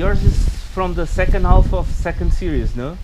yours is from the second half of second series, no?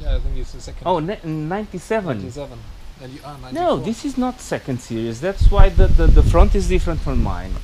Yeah, I think it's the second. Oh, ne- 97. 97. And you are 94. No, this is not second series. That's why the, the, the front is different from mine.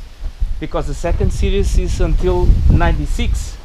Because the second series is until 96.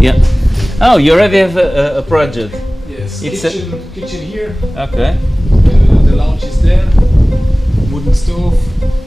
Yeah. Oh, you already have a, a, a project. Yes. It's a- kitchen, kitchen here. Okay. Uh, the lounge is there. Wooden stove.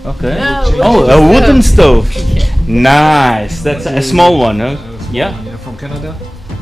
Okay. Oh, Oh, a wooden stove. stove. Nice. That's a small one, huh? Uh, small Yeah. one, yeah, from Canada.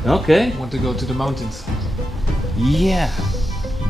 Okay. Want to go to the mountains. Yeah.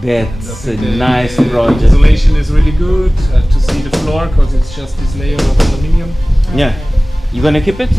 That's a think the- nice the project. Insulation is really good. Uh, to see the floor because it's just this layer of aluminium. Yeah. You gonna keep it?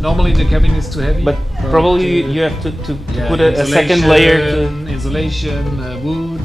Normally the cabin is too heavy. But probably you have to, to, to yeah, put a, a second layer to. insulation, Insulation, uh, wood.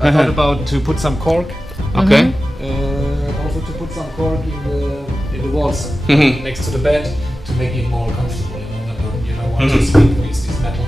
I Uh-huh. thought about to put some cork. Okay. Uh, also to put some cork in the in the walls Mhm. next to the bed to make it more comfortable. You know, not- you don't want to sleep with this metal.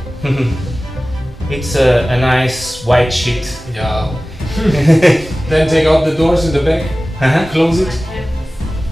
It's a, a nice white sheet. Yeah. then take out the doors in the back, Uh-huh. close it,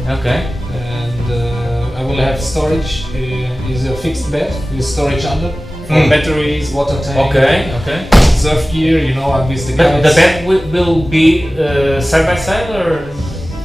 Okay. and uh, I will have storage. Uh, is a fixed bed with storage under. Mm. batteries, water tank, Okay. Okay. surf gear. You know, I'm with the But the bed will, will be uh, side by side or?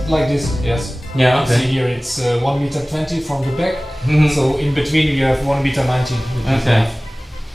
like this. Yes. Yeah. okay. See here, it's uh, one meter twenty from the back. Mhm. So in between you have one meter ninety. Okay.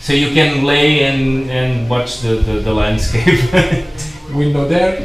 So you can lay and, and watch the, the, the landscape. Window there.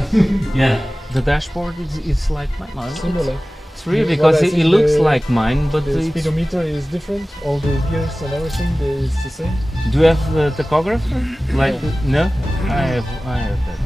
yeah. The dashboard is, is like mine. Similar. It's really because it, it looks the- like mine, but The speedometer is different. All the gears and everything is the same. do you have a tachographer? Like no? I have I have that.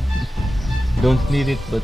Don't need it, but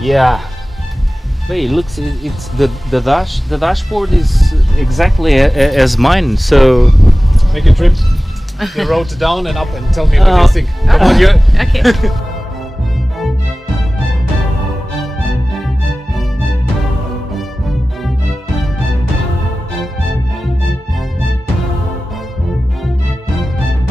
yeah. But it looks it, it's the the dash the dashboard is exactly a, a, as mine. So Make a trip. the road down and up and tell me what Oh. you uh, think. Come on, you. Okay.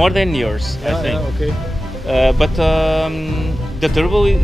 more than yours, I think. yeah, okay. Uh, but um, the turbo, i-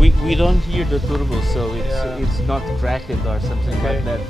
we, we don't hear the turbo, so it's Yeah. it's not cracked or something Okay. like that.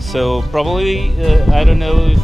So probably uh, I don't know if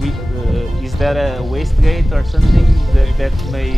we, uh, is that a waste gate or something that, that may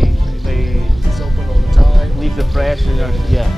may It's open all the time. leave the pressure. Or, yeah.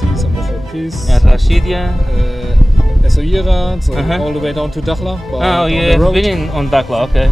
See some of our keys. At Rashidia. Uh, Essaouira, so Uh-huh. all the way down to Dakhla. Oh, the have been in on Dakhla, okay.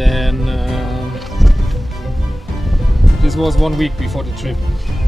Then um, this was one week before the trip.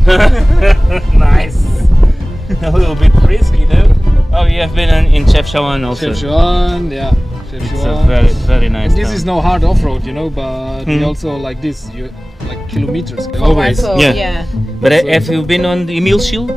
nice. a little bit risky, though. Oh, you have been in, in Chefchaouen also. Chefchaouen, yeah. It's a very very nice. And this town. is no hard off-road, you know, but we Hmm. also like this, you like kilometers. For Always. Marco, Yeah. yeah. But uh, So- have you been on the Emil Shield?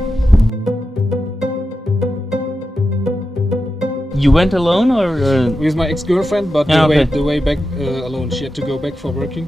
You went alone or? Uh, With my ex-girlfriend, but Yeah, the, way, the way back uh, alone. She had to go back for working.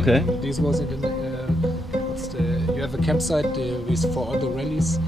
okay. This was in the, uh, what's the, you have a campsite uh, with for all the rallies.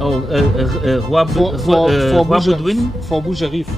Oh, uh, Roi For, Roi- for, for, Roi Bouja- for Boujarif.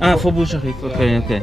Ah, for Boujarif. Okay, okay.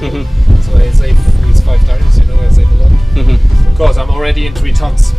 So I save with five tires, you know, I save a lot. Because I'm already in three tons.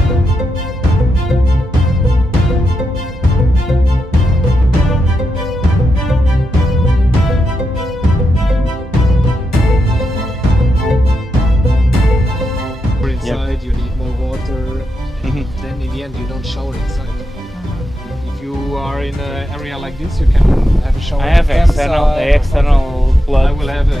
in an area like this, you can have a shower. I have external external plug. I will have a.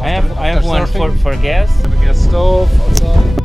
I have I have one for for gas. I have a gas stove also.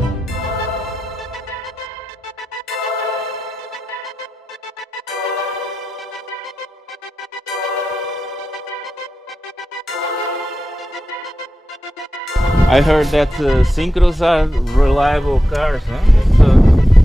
I heard that uh, Syncros are reliable cars, huh? So,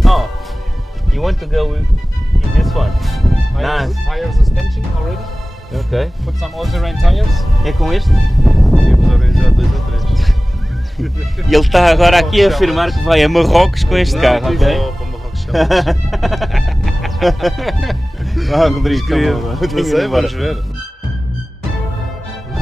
oh, you want to go with, in this one? Tire, Nice. tire suspension already. Ok. Put some all-terrain tires. É com este? Temos organizado dois ou três. E ele está agora aqui a afirmar que vai a Marrocos com este carro, ok? Para para Marrocos Chamas. Ah, Rodrigo, Não sei, vamos ver.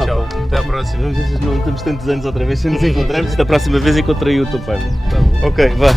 Tchau, até à próxima. Vamos ver se não temos tantos anos outra vez sem nos encontrarmos. Da próxima vez encontrei o teu pai. Tá bom. Ok, vá.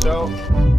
Ciao. See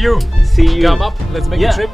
you. See you. Come up. Let's make Yeah. a trip.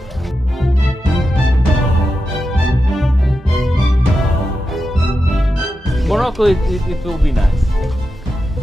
Morocco, it, it, it will be nice.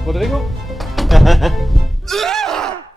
Rodrigo.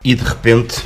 E de repente,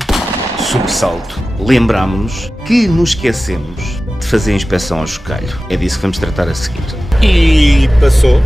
sobressalto, lembrámos-nos que nos esquecemos de fazer a inspeção ao chocalho. É disso que vamos tratar a seguir. E passou.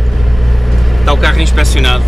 Está o carro inspecionado.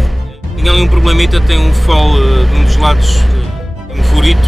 Tinha ali um problemita, tem um fall eh, de um dos lados, eh, um furito.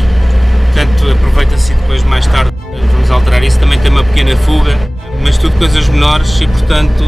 Portanto, aproveita-se depois mais tarde vamos alterar isso. Também tem uma pequena fuga, mas tudo coisas menores e portanto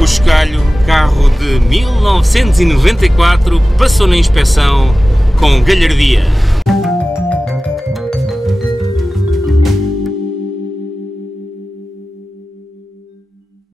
o chocalho, carro de 1994, passou na inspeção com galhardia.